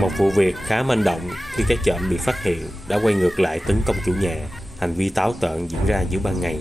Một vụ việc khá manh động khi cái trộm bị phát hiện đã quay ngược lại tấn công chủ nhà. Hành vi táo tợn diễn ra giữa ban ngày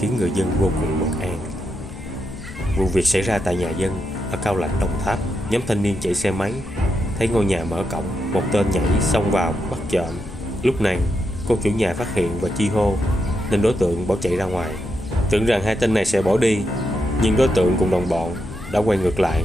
khiến người dân vô cùng bất an. Vụ việc xảy ra tại nhà dân ở Cao Lãnh Đồng Tháp. Nhóm thanh niên chạy xe máy thấy ngôi nhà mở cổng, một tên nhảy xông vào bắt trộm. Lúc này, cô chủ nhà phát hiện và chi hô nên đối tượng bỏ chạy ra ngoài. Tưởng rằng hai tên này sẽ bỏ đi, nhưng đối tượng cùng đồng bọn đã quay ngược lại,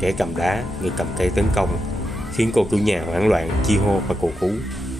kẻ cầm đá, người cầm cây tấn công, khiến cô chủ nhà hoảng loạn, chi hô và cầu cứu.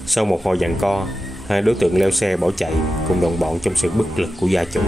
Sau một hồi giằng co, hai đối tượng leo xe bỏ chạy cùng đồng bọn trong sự bất lực của gia chủ.